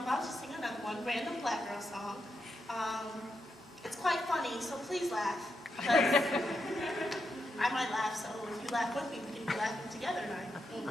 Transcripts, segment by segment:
I'm about to sing another one, random black girl song. Um, it's quite funny, so please laugh. I might laugh, so if you laugh with me, we can be laughing together tonight. Mm.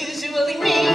usually me.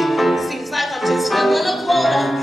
Seems like I'm just filling a quota.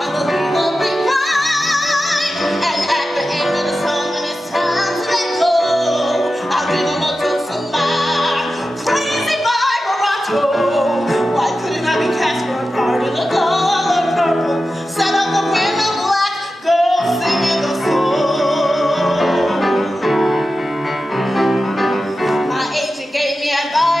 Have I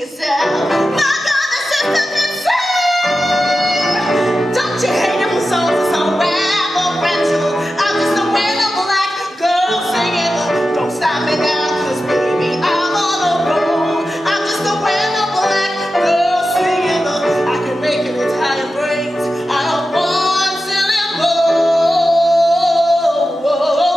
yourself. My God, the system